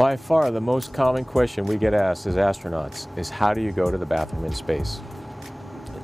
By far, the most common question we get asked as astronauts is how do you go to the bathroom in space?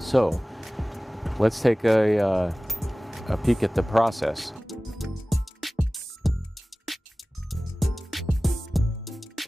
So, let's take a, uh, a peek at the process.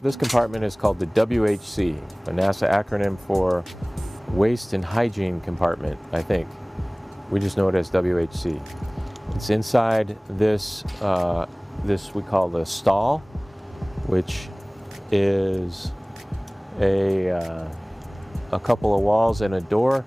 This compartment is called the WHC, a NASA acronym for Waste and Hygiene Compartment, I think. We just know it as WHC. It's inside this, uh, this we call the stall, which is a, uh, a couple of walls and a door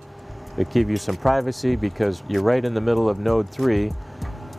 that give you some privacy because you're right in the middle of node three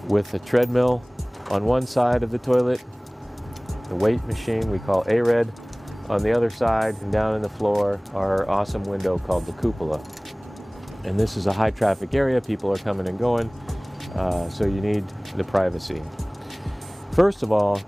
with a treadmill on one side of the toilet the weight machine we call ARED. On the other side and down in the floor, our awesome window called the cupola. And this is a high traffic area, people are coming and going, uh, so you need the privacy. First of all,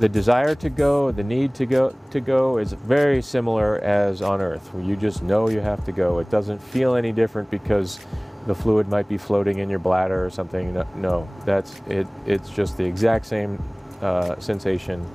the desire to go, the need to go to go is very similar as on Earth, where you just know you have to go. It doesn't feel any different because the fluid might be floating in your bladder or something. No, that's it. It's just the exact same uh, sensation,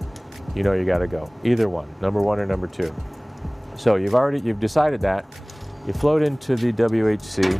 you know you got to go. Either one, number one or number two. So you've already you've decided that. You float into the WHC.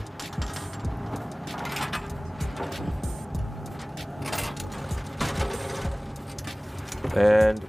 And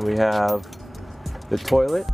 we have the toilet,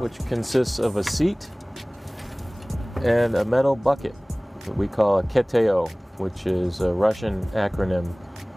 which consists of a seat and a metal bucket that we call a KTO which is a Russian acronym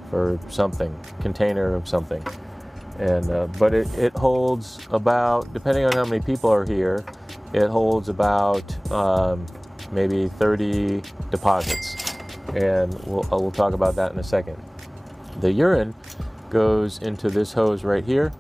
for something, container of something. And uh, but it, it holds about, depending on how many people are here, it holds about um, maybe 30 deposits. And we'll, uh, we'll talk about that in a second. The urine goes into this hose right here.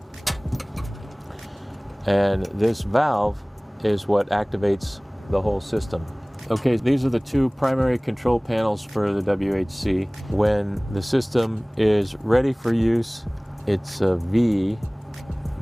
And this valve is what activates the whole system. Okay, these are the two primary control panels for the WHC. When the system is ready for use, it's a V.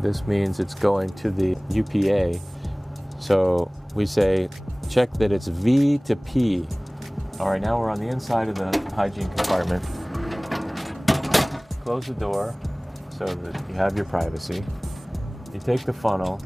This means it's going to the UPA. So we say, check that it's V to P. All right, now we're on the inside of the hygiene compartment. Close the door so that you have your privacy. You take the funnel.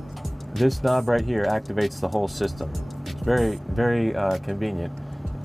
This knob right here activates the whole system It's very, very uh, convenient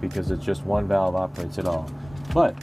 because it's just one valve operates it all. But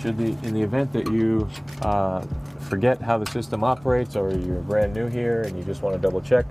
should the in the event that you uh, forget how the system operates or you're brand new here and you just want to double check,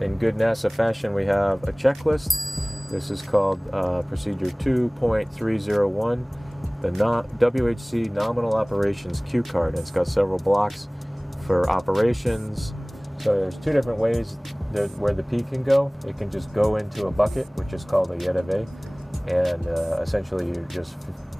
in good NASA fashion, we have a checklist. This is called uh, procedure 2.301, the no WHC nominal operations cue card. And it's got several blocks for operations. So there's two different ways the, where the pee can go. It can just go into a bucket, which is called a EDV, and uh, essentially you're just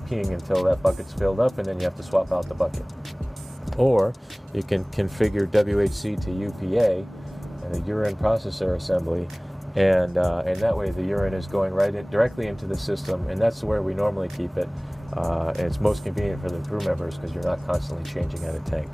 peeing until that bucket's filled up, and then you have to swap out the bucket. Or you can configure WHC to UPA and the urine processor assembly, and uh, and that way the urine is going right in, directly into the system, and that's where we normally keep it. Uh, and it's most convenient for the crew members because you're not constantly changing out a tank.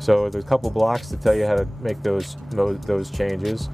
So there's a couple blocks to tell you how to make those those changes,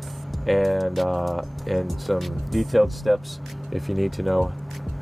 and uh, and some detailed steps if you need to know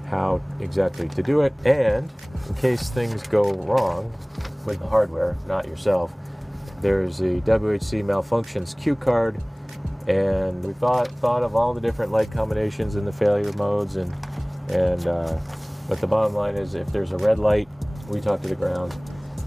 how exactly to do it. And in case things go wrong with the hardware, not yourself, there's a WHC malfunctions cue card, and we thought thought of all the different light combinations and the failure modes, and and uh, but the bottom line is if there's a red light, we talk to the ground,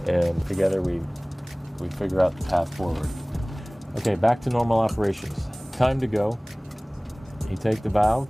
and together we we figure out the path forward. Okay, back to normal operations. Time to go. You take the valve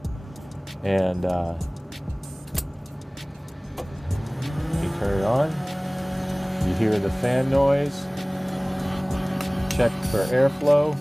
and uh, you turn it on. You hear the fan noise. Check for airflow.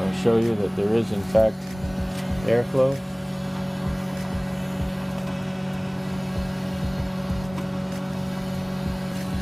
I'll show you that there is in fact airflow.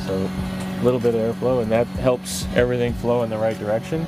So a little bit of airflow and that helps everything flow in the right direction.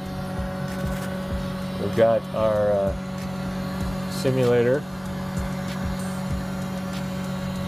We've got our uh, simulator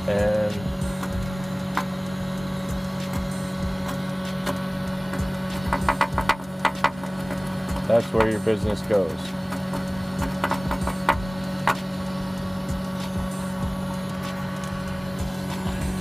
and that's where your business goes.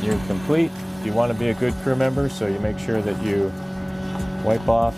You're complete. you want to be a good crew member, so you make sure that you wipe off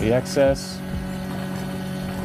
the excess.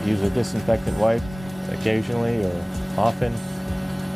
Use a disinfectant wipe occasionally or often,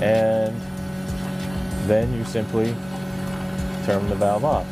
and then you simply turn the valve off.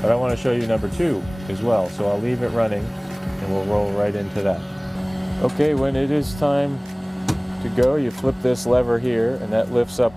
But I want to show you number two as well, so I'll leave it running and we'll roll right into that. Okay, when it is time to go, you flip this lever here and that lifts up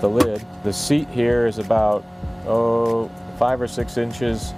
the lid. The seat here is about, oh, five or six inches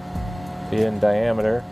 in diameter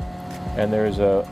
and there's a,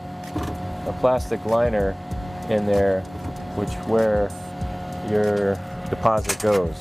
a plastic liner in there which where your deposit goes.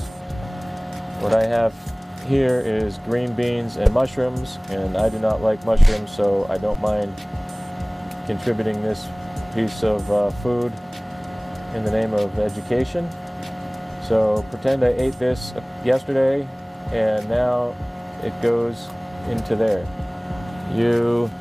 What I have here is green beans and mushrooms and I do not like mushrooms so I don't mind contributing this piece of uh, food in the name of education. So pretend I ate this yesterday and now it goes into there. You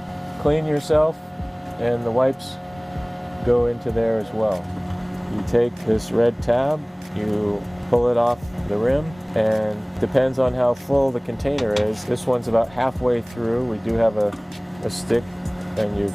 clean yourself and the wipes go into there as well. You take this red tab, you pull it off the rim and depends on how full the container is. This one's about halfway through. We do have a, a stick and you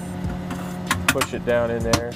push it down in there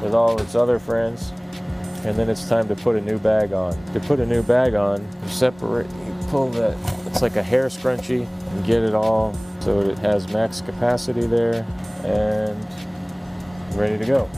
with all its other friends and then it's time to put a new bag on. To put a new bag on, you separate, you pull that, it's like a hair scrunchie and get it all so it has max capacity there and ready to go.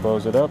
Close it up,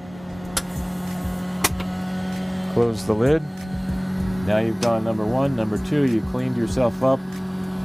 close the lid. Now you've gone number one. Number two, you cleaned yourself up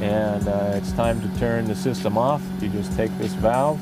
and uh, it's time to turn the system off. You just take this valve,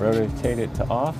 rotate it to off,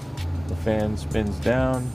the fan spins down,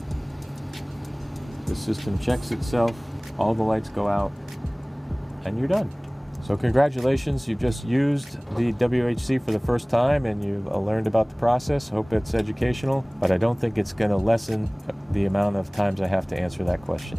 the system checks itself, all the lights go out, and you're done. So congratulations, you've just used the WHC for the first time and you've uh, learned about the process. Hope it's educational, but I don't think it's going to lessen the amount of times I have to answer that question.